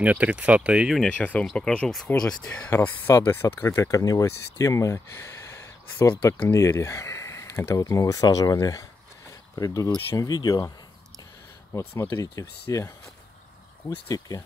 Сегодня 30 июня. Сейчас я вам покажу схожесть рассады с открытой корневой системой сорта Кнери. Это вот мы высаживали в предыдущем видео. Вот смотрите, все кустики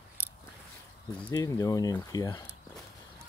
зелененькие.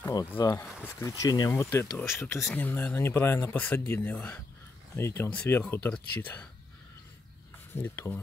Вот, за исключением вот этого, что-то с ним, наверное, неправильно посадили его. Видите, он сверху торчит. И то,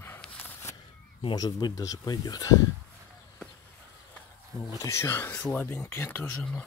может быть, даже пойдет. Ну, вот еще слабенькие тоже. Ну.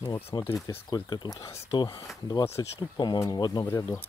ну вот смотрите, сколько тут. 120 штук, по-моему, в одном ряду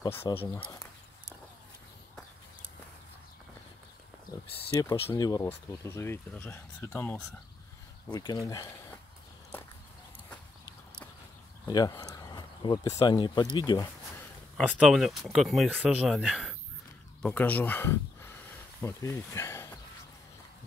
посажено. Все пошли в рост. Вот уже видите, даже цветоносы выкинули. Я в описании под видео оставлю, как мы их сажали. Покажу. Вот видите.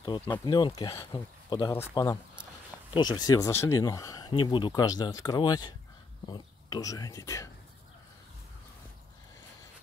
Это вот на пленке под агроспаном тоже все взошли, но не буду каждый открывать. Вот тоже видите.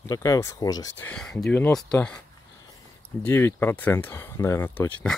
Такая схожесть. 99 процентов, наверное, точно.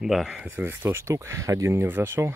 Да, если 100 штук, один не взошел,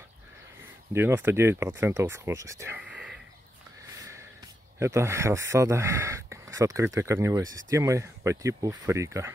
99 процентов схожести. Это рассада с открытой корневой системой по типу фрика.